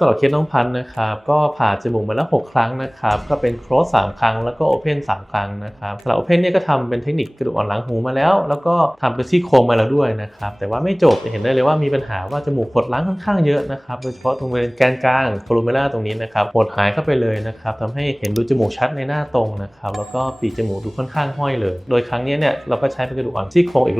สำหรับเคสน้องพันธ์นะครับก็ผ่าจมูกมาแล้ว 6 ครั้งนะครับก็เป็นโคลส3ครั้งแล้วก็โอเพน3ครั้งนะครับสำหรับโอเพนเนี่ยก็ทำเป็นเทคนิคกระดูกอ่อนหลังหูมาแล้ว แล้วก็ทำเป็นซี่โครงมาแล้วด้วยนะครับแต่ว่าไม่จบเห็นได้เลยว่ามีปัญหาว่าจมูกหดล้างค่อนข้างเยอะนะครับโดยเฉพาะตรงบริเวณแกนกลางโคลูเมล่าตรงนี้นะครับหดหายเข้าไปเลยนะครับทำให้เห็นรูจมูกชัดในหน้าตรงนะครับแล้วก็ปีกจมูกดูค่อนข้างห้อยเลย โดยครั้งนี้เนี่ยเราก็ใช้เป็นกระดูกอ่อนซี่โครงอีก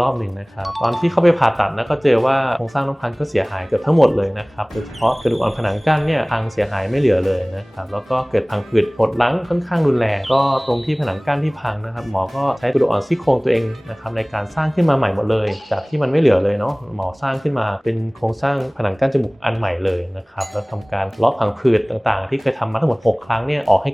รอบหนึ่งนะครับตอนที่เข้าไปผ่าตัดนะก็เจอว่าโครงสร้างน้องพันธ์ก็เสียหายเกือบทั้งหมดเลยนะครับโดยเฉพาะกระดูกอ่อนผนังกั้นเนี่ยพังเสียหายไม่เหลือเลยนะครับแล้วก็เกิดพังผืดหดลังค่อนข้างรุนแรงก็ตรงที่ผนังกั้นที่พังนะครับหมอก็ใช้กระดูกอ่อนซี่โครงตัวเองนะครับในการสร้างขึ้นมาใหม่หมดเลย จากที่มันไม่เหลือเลยเนาะหมอสร้างขึ้นมาเป็นโครงสร้างผนังกั้นจมูกอันใหม่เลยนะครับแล้วทำการล็อกพังผืดต่างๆ ที่เคยทำมาทั้งหมด 6 ครั้งเนี่ยออกให้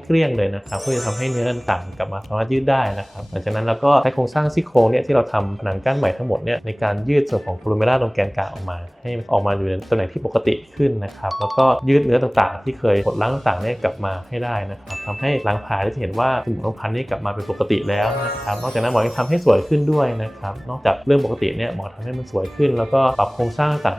เกลี้ยงเลยนะครับเพื่อจะทำให้เนื้อต่างๆกลับมาสามารถยืดได้นะครับหลังจากนั้นเราก็ใช้โครงสร้างซี่โครงเนี่ยที่เราทำผนังกั้นใหม่ทั้งหมดเนี่ยในการยืดส่วนของโพลูเมล่าตรงแกนกลางออกมา ให้มันออกมาอยู่ในตำแหน่งที่ปกติขึ้นนะครับแล้วก็ยืดเนื้อต่างๆ ที่เคยกดล้างต่างๆเนี่ยกลับมาให้ได้นะครับทำให้ล้างผ่าได้เห็นว่าสมองน้องพันธุ์นี่กลับมาเป็นปกติแล้วนะครับนอกจากนั้นหมอยังทำให้สวยขึ้นด้วยนะครับนอกจากเรื่องปกติเนี่ยหมอทำให้มันสวยขึ้น แล้วก็ปรับโครงสร้างต่างๆ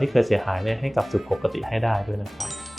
ที่เคยเสียหายเนี่ยให้กลับสู่ปกติให้ได้ด้วยนะครับ